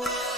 Whoa.